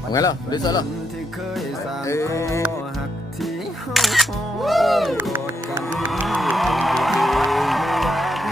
เอาไงล่ะดิเซอร์ล่ะที่เคยสร้างเอ้ยคอหักที่เฮาฮ้อนกอดกัน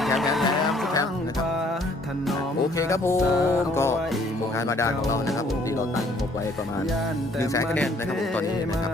แชมป์แชมป์แชมป์แชมป์นะครับโอเคครับผมก็โครงการมาดานของเรานะครับผมที่เราตั้งงบไว้ประมาณหนึ่งแสนคะแนนนะครับผมตอนนี้นะครับ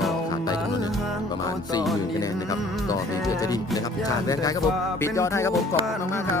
ก็ขาดไปจำนวนหนึ่งประมาณ4 0 0 0 0คะแนนนะครับก็มีเพื่อจะดีนะครับขาดแรงกายครับผมปิดยอดให้ครับผมขอบคุณมากๆครั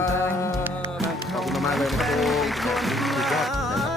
บขอบคุณมากๆเลยนะครับผมปิดยอด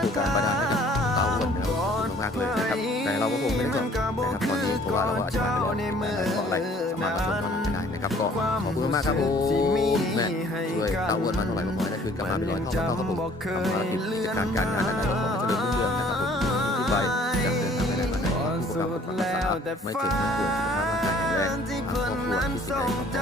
นะครับโครงการมาดานนะครับเต่าอ้วนนะครับขอบคุณมากๆเลยนะครับ แต่เราก็คงไม่ได้จบนะครับตอนนี้เพราะว่าเราก็อธิบายไปแล้วแต่เพราะอะไรสามารถรับชมตอนนั้นได้นะครับ ก็ขอบคุณมากๆครับผมแม่ช่วยเต่าอ้วนมาเท่าไหร่ก็ขอให้ได้คืนกลับมาเป็นร้อยเท่าเท่าครับผมทำภารกิจกิจการการงานอะไรก็ขอให้เจริญรุ่งเรืองนะครับผมทุกไปอยากเดินทางไปไหนมาไหนขอให้สุขภาพแข็งแรงไม่เจ็บไม่ป่วยสุขภาพร่างกายแข็งแรงทางครอบครัวที่สิ่งใดของเราสมใจ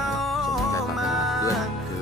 ปรารถนาด้วย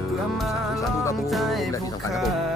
คือสาธุสาธุครับผมและที่สำคัญครับผม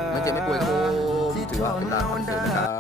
ไ